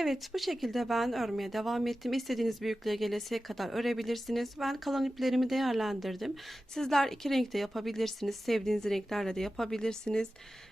Evet bu şekilde ben örmeye devam ettim. İstediğiniz büyüklüğe gelesiye kadar örebilirsiniz. Ben kalan iplerimi değerlendirdim. Sizler iki renkte yapabilirsiniz. Sevdiğiniz renklerle de yapabilirsiniz.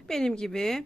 Benim gibi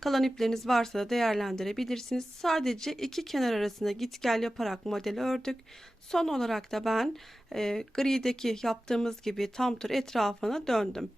kalan ipleriniz varsa da değerlendirebilirsiniz. Sadece iki kenar arasında git gel yaparak modeli ördük. Son olarak da ben e, grideki yaptığımız gibi tam tur etrafına döndüm.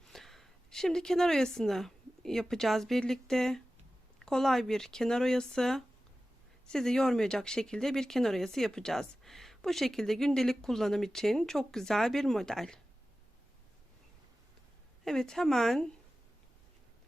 Şimdi kenar oyasını yapacağız birlikte. Kolay bir kenar oyası sizi yormayacak şekilde bir kenar oyası yapacağız. Bu şekilde gündelik kullanım için çok güzel bir model. Evet hemen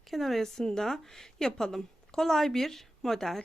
kenar oyasını da yapalım. Kolay bir model.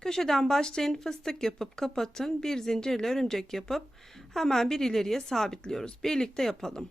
Köşeden başlayın fıstık yapıp kapatın. Bir zincirle örümcek yapıp hemen bir ileriye sabitliyoruz. Birlikte yapalım.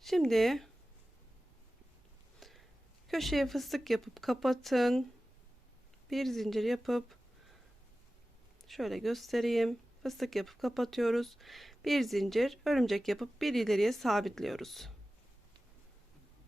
Şimdi köşeye fıstık yapıp kapatın. Bir zincir yapıp şöyle göstereyim. Fıstık yapıp kapatıyoruz. Bir zincir örümcek yapıp bir ileriye sabitliyoruz.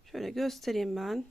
Şöyle göstereyim ben.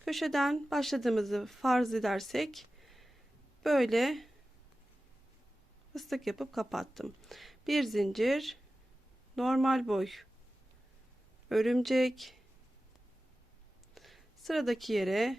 Köşeden başladığımızı farz edersek böyle fıstık yapıp kapattım. Bir zincir normal boy örümcek sıradaki yere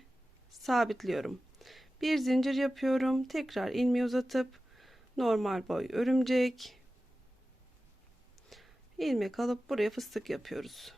sabitliyorum. Bir zincir yapıyorum. Tekrar ilmeği uzatıp normal boy örümcek ilmek alıp buraya fıstık yapıyoruz.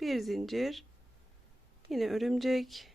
Bir zincir yine örümcek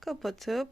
kapatıp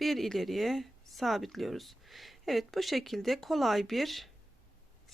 bir ileriye sabitliyoruz. Evet bu şekilde kolay bir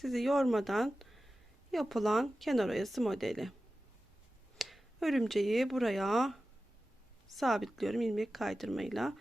sizi yormadan yapılan kenar oyası modeli. Örümceği buraya sabitliyorum ilmek kaydırmayla.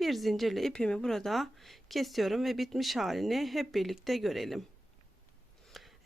Bir zincirle ipimi burada kesiyorum ve bitmiş halini hep birlikte görelim.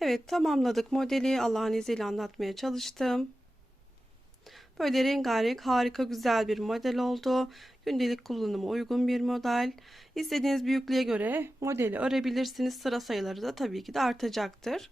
Evet tamamladık modeli Allah'ın izniyle anlatmaya çalıştım. Böyle rengarenk harika güzel bir model oldu. Gündelik kullanıma uygun bir model. İstediğiniz büyüklüğe göre modeli örebilirsiniz. Sıra sayıları da tabii ki de artacaktır.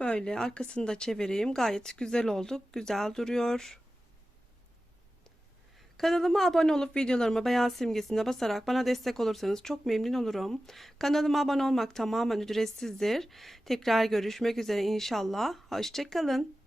Böyle arkasını da çevireyim. Gayet güzel oldu. Güzel duruyor. Kanalıma abone olup videolarıma beğen simgesine basarak bana destek olursanız çok memnun olurum. Kanalıma abone olmak tamamen ücretsizdir. Tekrar görüşmek üzere inşallah. Hoşçakalın.